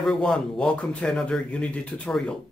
Everyone, welcome to another Unity tutorial.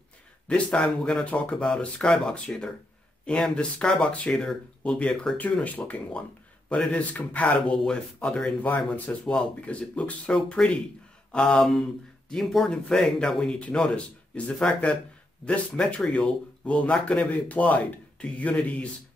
This time we're going to talk about a skybox shader. And the skybox shader will be a cartoonish looking one, but it is compatible with other environments as well because it looks so pretty. Um, the important thing that we need to notice is the fact that this material will not going to be applied to Unity's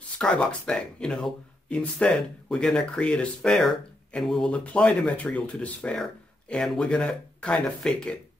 skybox thing, you know. Instead, we're going to create a sphere and we will apply the material to the sphere and we're going to kind of fake it.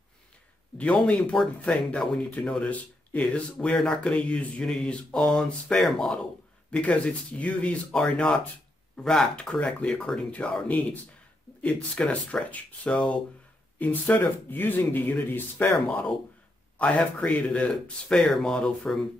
The only important thing that we need to notice is we're not going to use Unity's on sphere model because its UVs are not wrapped correctly according to our needs. It's going to stretch. So instead of using the Unity sphere model, I have created a sphere model from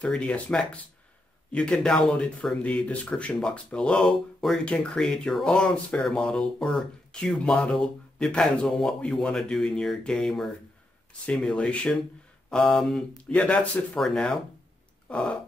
3ds Max. You can download it from the description box below or you can create your own sphere model or cube model depends on what you want to do in your game or simulation. Um, yeah, that's it for now. Uh,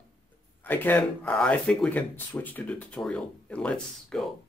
I can, I think we can switch to the tutorial and let's go.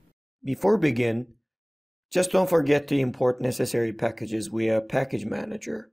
Before begin, just don't forget to import necessary packages via Package Manager.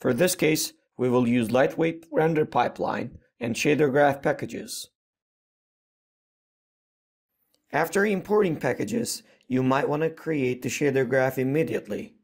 For this case, we will use Lightweight Render Pipeline and Shader Graph packages. After importing packages, you might want to create the shader graph immediately.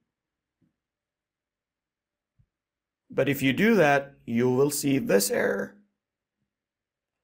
But if you do that, you will see this error,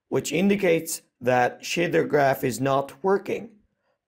which indicates that shader graph is not working.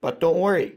But don't worry,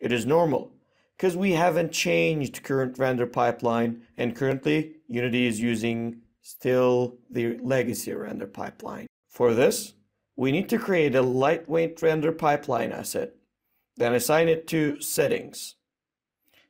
it is normal, because we haven't changed current render pipeline, and currently Unity is using still the legacy render pipeline. For this, we need to create a lightweight render pipeline asset, then assign it to settings.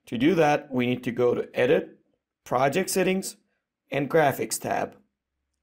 To do that, we need to go to Edit, Project Settings, and Graphics tab.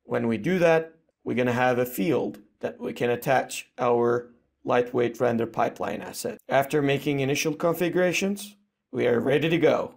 When we do that, we're going to have a field that we can attach our lightweight render pipeline asset. After making initial configurations, we are ready to go.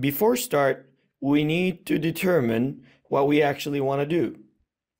Before start, we need to determine what we actually want to do.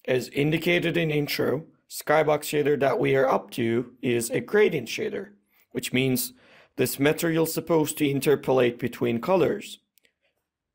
As indicated in intro, skybox shader that we are up to is a gradient shader, which means this material is supposed to interpolate between colors.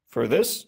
For this,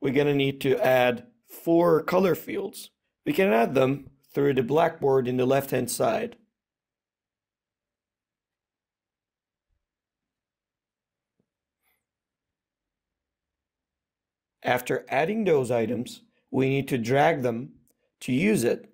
we're going to need to add four color fields. We can add them through the blackboard in the left hand side. After adding those items, we need to drag them to use it.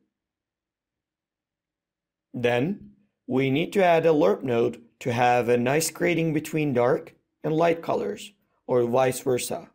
Then, we need to add a lerp node to have a nice grading between dark and light colors, or vice versa.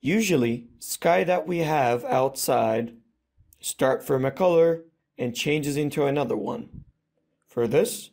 Usually, sky that we have outside start from a color and changes into another one. For this,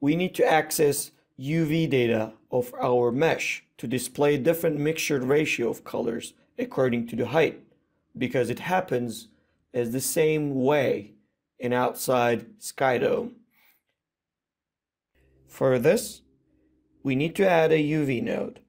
we need to access UV data of our mesh to display different mixture ratio of colors according to the height because it happens as the same way in outside Skydome. For this, we need to add a UV node.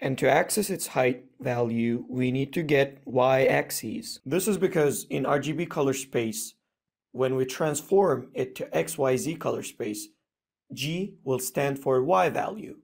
And to access its height value, we need to get y-axes. This is because in RGB color space, when we transform it to XYZ color space, G will stand for Y value,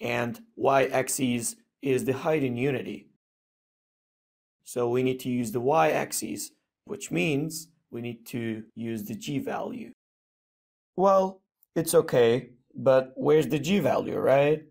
and Y-axis is the height in Unity. So we need to use the Y-axis, which means we need to use the G value. Well, it's okay, but where's the G value, right?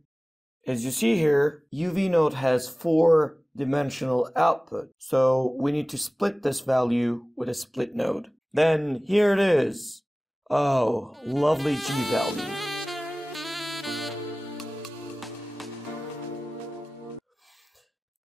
As you see here, UV node has four dimensional output, so we need to split this value with a split node. Then here it is. Oh, lovely G value.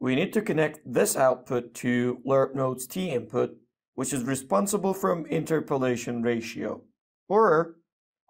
we need to connect this output to lerp node's T input, which is responsible from interpolation ratio. Or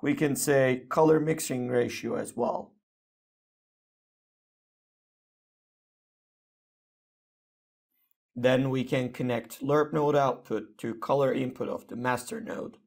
we can say color mixing ratio as well. Then we can connect lerp node output to color input of the master node.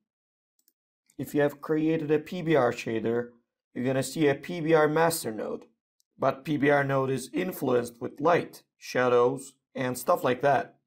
If you have created a PBR shader, you're going to see a PBR master node. But PBR node is influenced with light, shadows, and stuff like that.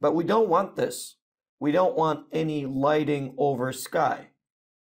But we don't want this. We don't want any lighting over sky.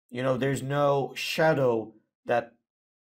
You know, there's no shadow that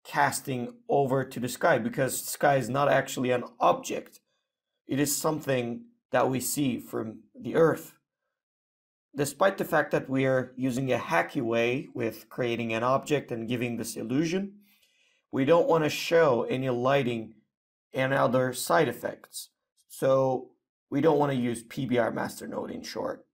casting over to the sky because sky is not actually an object. It is something that we see from the earth. Despite the fact that we are using a hacky way with creating an object and giving this illusion, we don't want to show any lighting and other side effects. So we don't want to use PBR master node in short.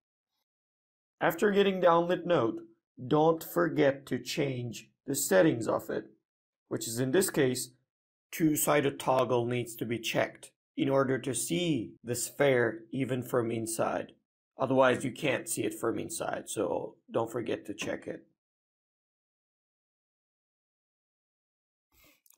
After getting the unlit node, don't forget to change the settings of it, which is in this case, two-sided toggle needs to be checked in order to see the sphere even from inside. Otherwise, you can't see it from inside, so don't forget to check it.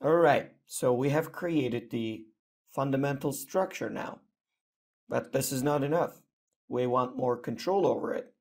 Alright, so we have created the fundamental structure now. But this is not enough. We want more control over it.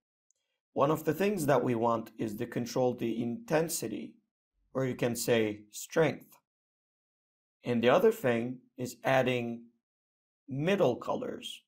One of the things that we want is to control the intensity, or you can say strength. And the other thing is adding middle colors.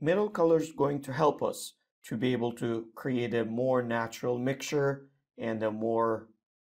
Middle colors going to help us to be able to create a more natural mixture and a more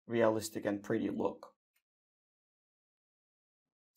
realistic and pretty look.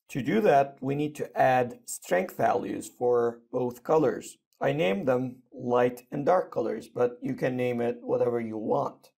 To do that, we need to add strength values for both colors. I named them light and dark colors, but you can name it whatever you want.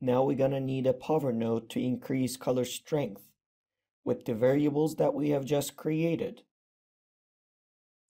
Now we're gonna need a power node to increase color strength with the variables that we have just created.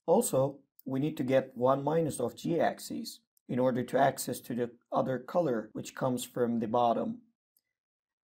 Also, we need to get 1 minus of g-axis in order to access to the other color which comes from the bottom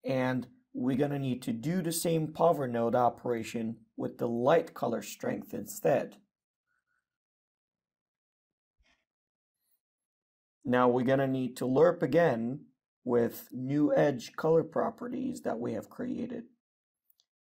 and we're going to need to do the same power node operation with the light color strength instead. Now we're going to need to lerp again with new edge color properties that we have created.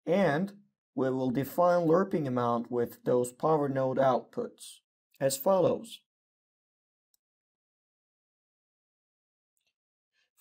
And we will define lerping amount with those power node outputs as follows.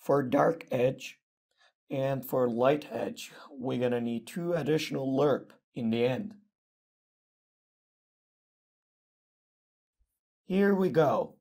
For dark edge, and for light edge, we're gonna need two additional lerp in the end. Here we go.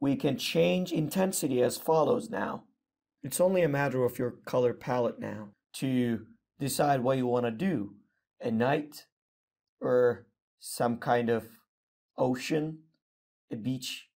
We can change intensity as follows now. It's only a matter of your color palette now to decide what you want to do. A night or some kind of ocean, a beach,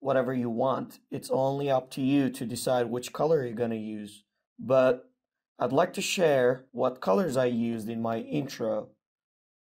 whatever you want. It's only up to you to decide which color you're going to use but I'd like to share what colors I used in my intro,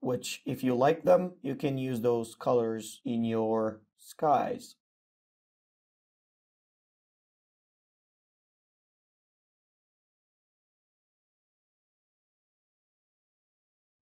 which if you like them, you can use those colors in your skies.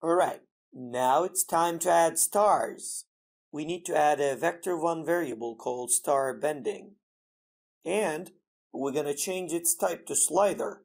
Alright, now it's time to add stars. We need to add a vector1 variable called star bending. And we're going to change its type to slider.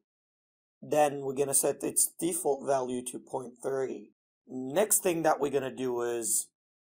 Then we're going to set its default value to 0.3. Next thing that we're going to do is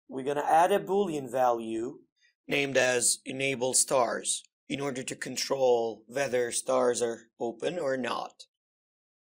we're going to add a boolean value named as enable stars in order to control whether stars are open or not.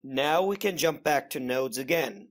Now we can jump back to nodes again.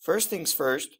First things first,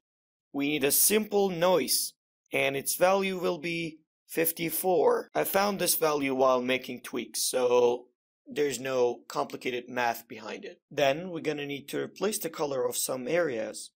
we need a simple noise and its value will be 54. I found this value while making tweaks, so there's no complicated math behind it. Then we're gonna need to replace the color of some areas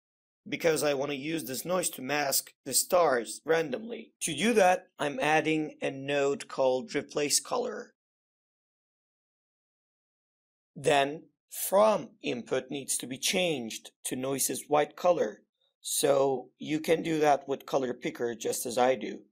because I want to use this noise to mask the stars randomly. To do that, I'm adding a node called replace color. Then from input needs to be changed to noise's white color. So you can do that with color picker just as I do.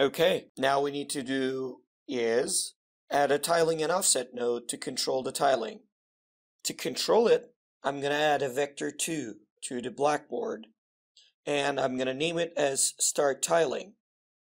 Okay, now we need to do is add a tiling and offset node to control the tiling. To control it, I'm going to add a vector 2 to the blackboard and I'm going to name it as start tiling.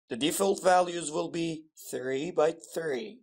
The default values will be 3 by 3.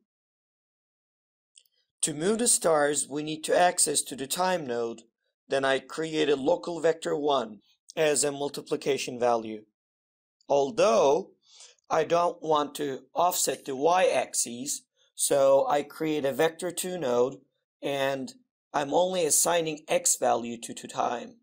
To move the stars, we need to access to the time node. Then I created local vector 1 as a multiplication value. Although I don't want to offset the y-axis, so I create a vector2 node, and I'm only assigning x value to, to time.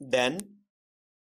Then,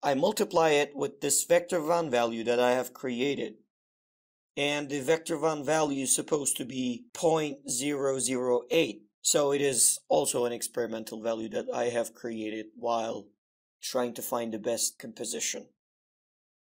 I multiply it with this vector1 value that I have created. And the vector1 value is supposed to be 0.008. So it is also an experimental value that I have created while trying to find the best composition.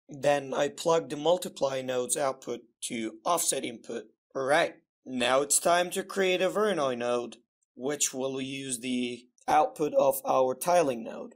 Then I plug the multiply node's output to offset input. Alright, now it's time to create a Voronoi node, which will use the output of our tiling node.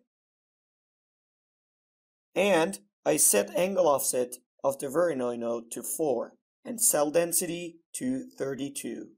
And I set angle offset of the Voronoi node to 4 and cell density to 32.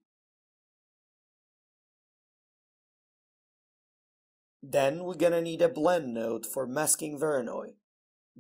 Then we're gonna need a blend node for masking Voronoi.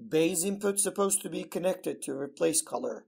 Base input supposed to be connected to replace color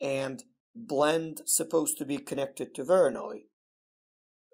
and blend supposed to be connected to Voronoi.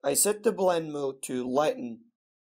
I set the blend mode to lighten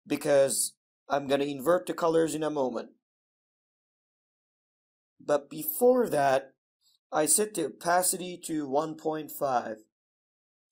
because I'm gonna invert the colors in a moment. But before that, I set the opacity to 1.5.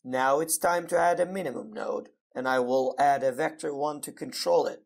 Now it's time to add a minimum node, and I will add a vector 1 to control it.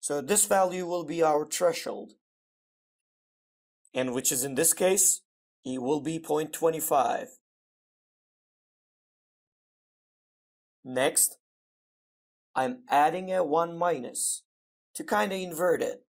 So this value will be our threshold, and which is in this case, it will be 0.25. Next, I'm adding a 1 minus to kind of invert it.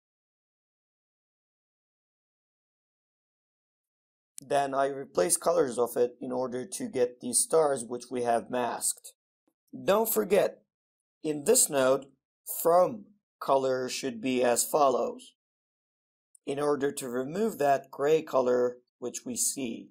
Then I replace colors of it in order to get these stars which we have masked. Don't forget, in this node, from color should be as follows. In order to remove that gray color which we see.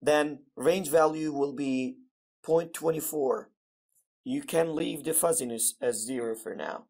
Then range value will be 0.24. You can leave the fuzziness as 0 for now.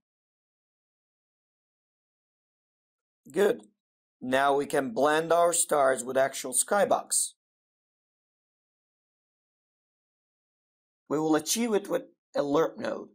Good. Now we can blend our stars with actual skybox. We will achieve it with a lerp node.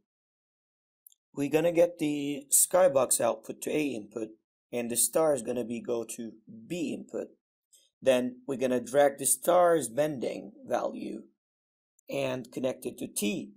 We're gonna get the skybox output to A input and the star is gonna be go to B input. Then we're gonna drag the star's bending value and connect it to T,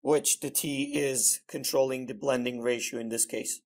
which the T is controlling the blending ratio in this case.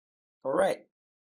Alright.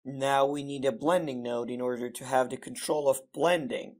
Now we need a blending node in order to have the control of blending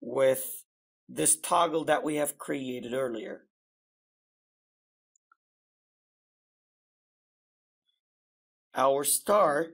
with this toggle that we have created earlier. Our star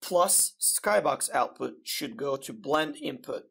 plus skybox output should go to blend input.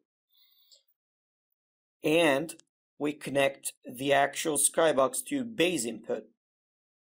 And we connect the actual skybox to base input.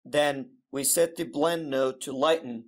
Then we set the blend node to lighten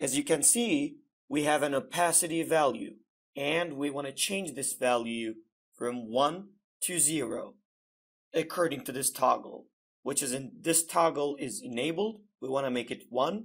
as you can see, we have an opacity value and we want to change this value from 1 to 0 according to this toggle, which is in this toggle is enabled. We want to make it 1.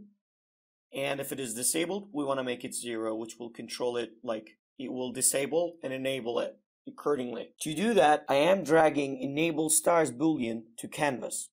And if it is disabled, we want to make it 0, which will control it like it will disable and enable it accordingly. To do that, I am dragging enable stars boolean to canvas.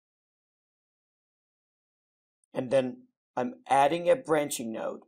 And then I'm adding a branching node.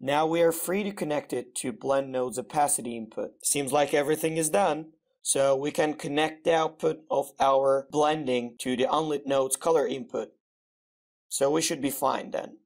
Now we are free to connect it to blend node's opacity input. Seems like everything is done. So we can connect the output of our blending to the unlit node's color input. So we should be fine then.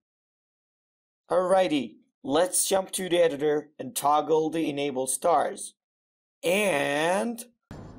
Alrighty, let's jump to the editor and toggle the enable stars. And...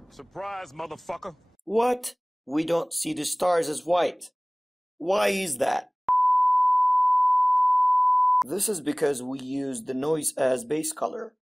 Surprise, motherfucker! What? We don't see the stars as white. Why is that? This is because we use the noise as base color.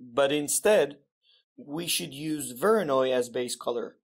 But instead, we should use Voronoi as base color.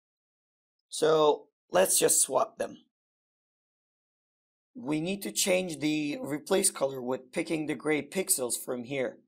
So let's just swap them. We need to change the replace color with picking the gray pixels from here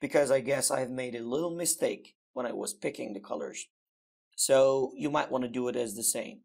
because I guess I've made a little mistake when I was picking the colors. So you might want to do it as the same.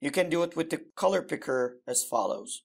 You can do it with the color picker as follows.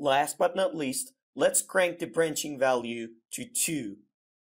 Last but not least, let's crank the branching value to 2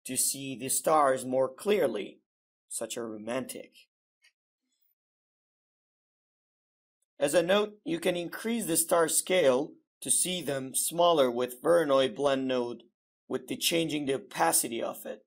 to see the stars more clearly. Such a romantic. As a note, you can increase the star scale to see them smaller with Voronoi blend node with the changing the opacity of it.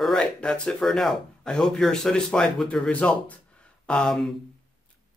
Alright, that's it for now. I hope you're satisfied with the result. Um,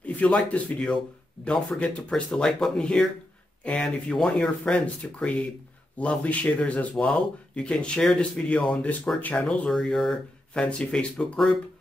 if you like this video, don't forget to press the like button here. And if you want your friends to create lovely shaders as well, you can share this video on Discord channels or your fancy Facebook group.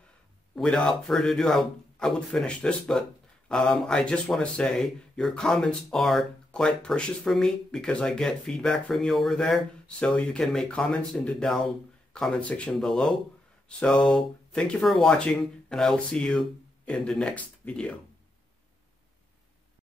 Without further ado, I, I would finish this, but um, I just want to say your comments are quite precious for me because I get feedback from you over there. So you can make comments in the down comment section below. So thank you for watching and I will see you in the next video.